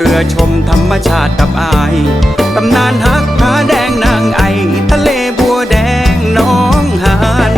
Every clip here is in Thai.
เรือชมธรรมชาติกับอายตำนานฮักผาแดงนางไอ ทะเลบัวแดงน้องหาน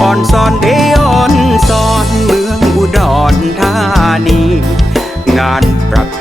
อ่อนซอนเดออนซอนเมืองอุดรธานี งานประเพ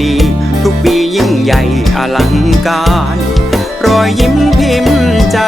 ณีทุกปียิ่งใหญ่อลังการรอยยิ้มพิมพ์ใจ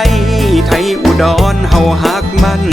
ไทยอุดรเฮาฮักมัน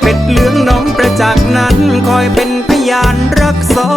เป็ดเหลืองน้องประจักษ์นั้นคอยเป็นพยานรักษา